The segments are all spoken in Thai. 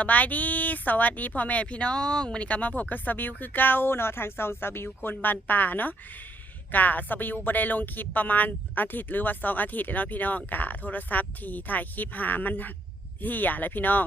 สบายดีสวัสดีพ่อแม่พี่น้องวันนี้ก็มาพบกับสบิวคือเก้าเนาะทางซองสบิวคนบานป่าเนาะกะสบิวบ่ได้ลงคลิปประมาณอาทิตย์หรือว่าสองอาทิตย์แล้วเนาะพี่น้องกะโทรศัพท์ที่ถ่ายคลิปหามันเหี่ยเลยพี่น้อง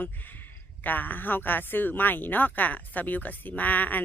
กะเฮากะซื้อใหม่เนาะกะสบิวกับสิมาอัน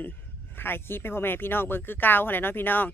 ถ่ายคลิปให้พ่อแม่พี่น้องเบิ่งคือเก้าอะไรเนาะพี่น้อง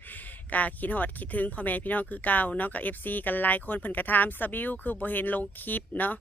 กะคิดฮอดคิดถึงพ่อแม่พี่น้องคือเก้าเนาะกับ FC กันหลายคนเพิ่นกระทามสบิวคือบ่เห็นลงคลิปเนาะ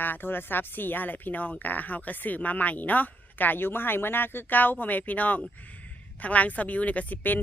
กาโทรศัพท์เสียอะไรพี่น้องกาเฮาก็ซื้อมาใหม่เนาะกาอยู่มาให้เมื่อหน้าคือเก้าพ่อแม่พี่น้อง ทางล่างสบิวเนี่ยก็สิเป็น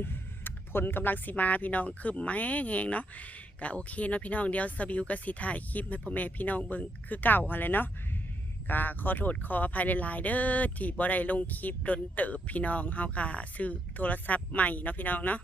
ผลกำลังสิมาพี่น้องคืบมาแห้งเนาะกาโอเคเนาะพี่น้องเดี๋ยวสบิวก็สิถ่ายคลิปให้พ่อแม่พี่น้องเบิ่งคือเก่าอะไรเนาะกาขอโทษขออภัยหลายๆเด้อที่บ่ได้ลงคลิปโดนเติบพี่น้องเฮาค่ะซื้อโทรศัพท์ใหม่เนาะพี่น้องเนาะ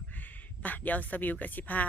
ไปเดี๋ยวสบิวก็สิพา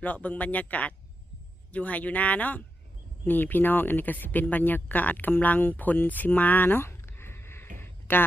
เลาะเบิ่งบรรยากาศอยู่ไห้อยู่นาเนาะ นี่พี่น้องอันนี้ก็สิเป็นบรรยากาศกำลังผลสิมาเนาะกะ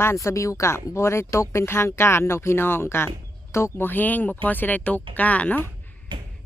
บ้านสบิวกะบ่ได้ตกเป็นทางการดอกพี่น้องกะตกบ่แห้งบ่พอสิได้ตกกะเนาะ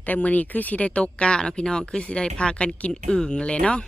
แต่มื้อนี้คือสิได้ตกกะเนาะพี่น้องคือสิได้พากันกินอึ่งเลยเนาะ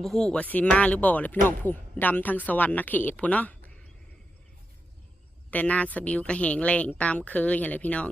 บ่ฮู้ว่าสิมาหรือบ่เลยพี่น้องผู้ดำทางสวรรค์นะเขตผู้เนาะแต่หน้าสบิวก็แห้งแล้งตามเคยอย่างไรพี่น้อง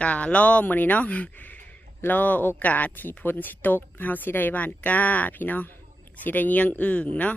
กะล่อมื้อนี้เนาะ รอโอกาสที่พ้นสิตกเฮาสิได้บานก้า พี่น้องสิได้เยียงอึ่งเนาะ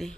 นี่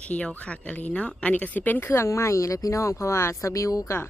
เคียวคักอะไรเนาะอันนี้ก็สิเป็นเครื่องใหม่เลยพี่น้อง เพราะว่าสบิวก็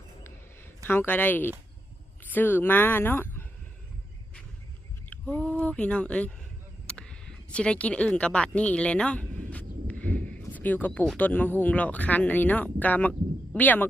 เฮาก็ได้ซื้อมาเนาะโอ้พี่น้องเอ้ยสิได้กินอึ่งกับบาดนี่เลยเนาะสบิวก็ปลูกต้นมะฮุงหลอกคันอันนี้เนาะกามาเบี้ยม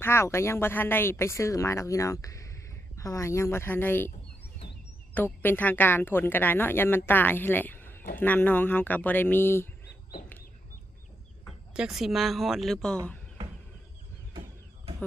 าผ้าวก็ยังบ่ทันได้ไปซื้อมาดอกพี่น้อง เพราะว่ายังบ่ทันได้ตกเป็นทางการผลก็ได้เนาะยันมันตายแหละน้ำนองเฮากับบ่ได้มีจักสิมาฮอดหรือบ่โอ้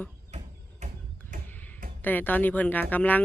แต่ตอนนี้เพิ่นก็กำลัง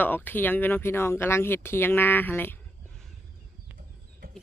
ตอกเทียงอยู่เนาะพี่น้องกำลังเฮ็ดเทียงนาหั่นแหละ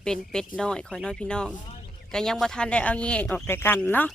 เป็นเป็ดน้อยข่อยน้อยพี่น้องก็ยังบ่ทันได้เอาแยกออกแต่กันเนาะ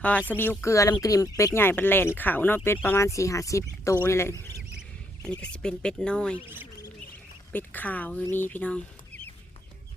พอสบิวเกลือลำกริมเป็ดใหญ่เป็นแหลนเขาเนาะเป็ดประมาณสี่ห้าสิบตัวนี่แหละอันนี้ก็จะเป็นเป็ดน้อย เป็ดขาวมีพี่น้อง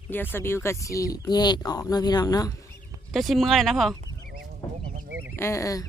เดี๋ยวสบิวก็สีแยกออกเนาะพี่น้องเนาะจะชิมเมื่อเลยนะพ่อเออเออ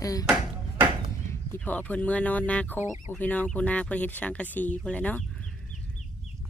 เออที่พอเพิ่นเมื่อนอนนาโคกูพี่น้องผู้นาเพิ่นเฮ็ดสังกะสีผู้นแหละเนาะ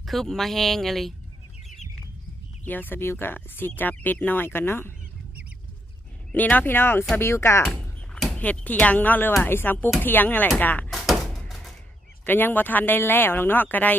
คืบมาแห้งอะไรเดี๋ยวสบิวก็สิจับเป็ดน้อยก่อนเนาะ นี่เนาะพี่น้องสบิวกะเห็ดเทียงเนาะหรือว่าไอ้สามปุกเทียงอะไรกะก็ยังบ่ทันได้แล้วหรอกเนาะก็ได้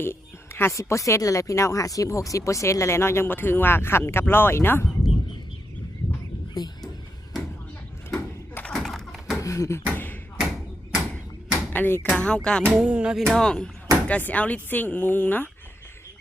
ห้าสิบเปอร์เซ็นต์เลยแหละพี่น้องห้าสิบหกสิบเปอร์เซ็นต์เลยแหละเนาะยังบ่ถึงว่าขันกับร้อยเนาะนี่อันนี้ก็เฮากะมุงเนาะพี่น้องก็สิเอาลิดซิ่งมุงเนาะ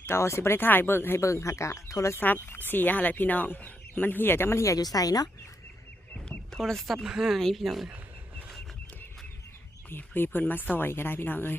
ก็สิบ่ได้ถ่ายเบิ่งให้เบิ่งหักกะโทรศัพท์เสียอะไรพี่น้อง มันเหี่ยจังมันเหี่ยอยู่ใส่เนาะ โทรศัพท์หายพี่น้องเอ้ยนี่พี่เพิ่นมาซอยก็ได้พี่น้องเอ้ย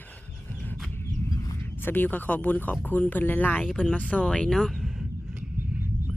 สบิวก็ขอบุญขอบคุณเพิ่นหลายๆที่เพิ่นมาซอยเนาะ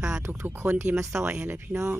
ก็ทุกๆคนที่มาซอยให้เลยพี่น้อง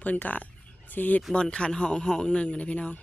เพิ่นก็สิเฮ็ดบอลขันห้องห้องหนึ่งเลยพี่น้อง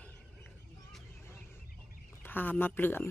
พามาเปลือม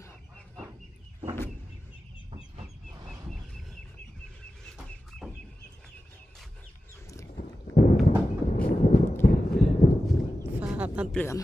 ฟ้ามา เปลื่อม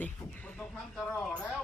นี่ตกน้ำจะรอแล้ว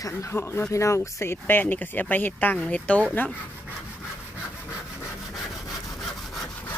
ขันหอกเนาะพี่น้องเศษแป้นนี่ก็สิเอาไปเฮ็ดตั้งเฮ็ดโต๊ะเนาะ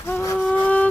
โอ้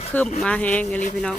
คืบมาแห้งเลยพี่น้อง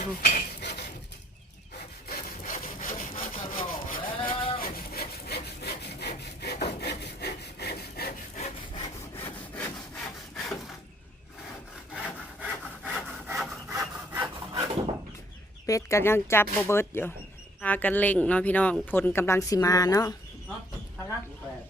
เขาเป็ดกันยังจับโบเบิดอยู่พากันเล่งเนาะพี่น้องผลกำลังสิมาเนาะเนาะทางนั้นแปด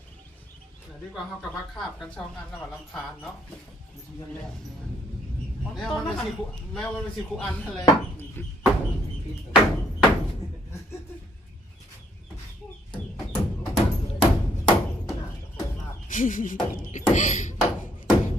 เดี๋ยวดีกว่าเขากับว่าคาบกันช่องอันแล้วก็ลำคาญเนาะแมวมันเป็นสีคูแมวมันเป็นสีคูอันทะเล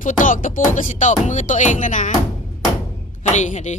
ผู้ตอกตะปูก็สิตอกมือตัวเองแล้วนะฮะดิฮะดิ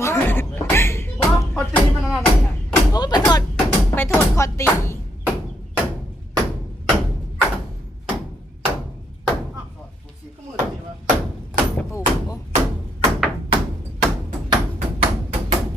บ้าบ้าพอตีมันอะไรนี่ยโอ้ยไปโทษไปโทษคอตีอ้าวกูสีก็มือตีวะกระปูโอ้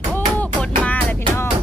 โอ้คนมาเลยพี่น้อง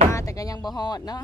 มาแต่ก็ยังบ่ฮอดเนาะ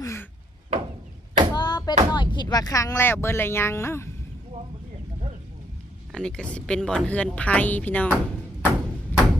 ก็เป็นหน่อยคิดว่าครั้งแล้วเบิร์เลยยังเนาะอันนี้ก็สิเป็นบอลเฮือนไพ่พี่น้อง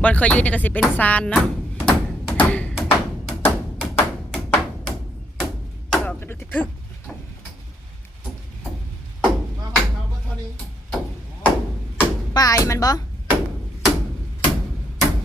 อลเคยยืนนี่ก็สิเป็นซานเนาะก็กระดึกทึกมาของเขาก็เท่านี้ปลายมันบ่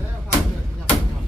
แล้วพาเดินหยับหยับ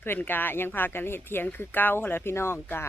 เพื่อนกะยังพากันเฮ็ดเถียงคือเก่าแหละพี่น้องกะ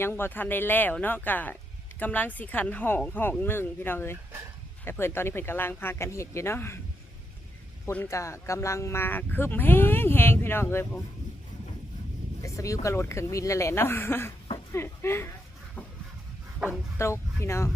ยังบ่ทันได้แล้วเนาะกะกำลังสิขันห้องห้องหนึ่งพี่น้องเอ้ยแต่เพื่อนตอนนี้เพื่อนกำลังพากันเฮ็ดอยู่เนาะ ฝนกะกำลังมาคืบแห้งแห้งพี่น้องเลยผมสวิวกระโดดเครื่องบินแล้วแหละเนาะฝนตกพี่น้อง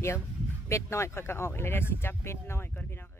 เดี๋ยวเป็ดน้อยค่อยก็ออกอีกแล้วเดี๋ยสิจับเป็ดน้อยก่อนพี่น้อง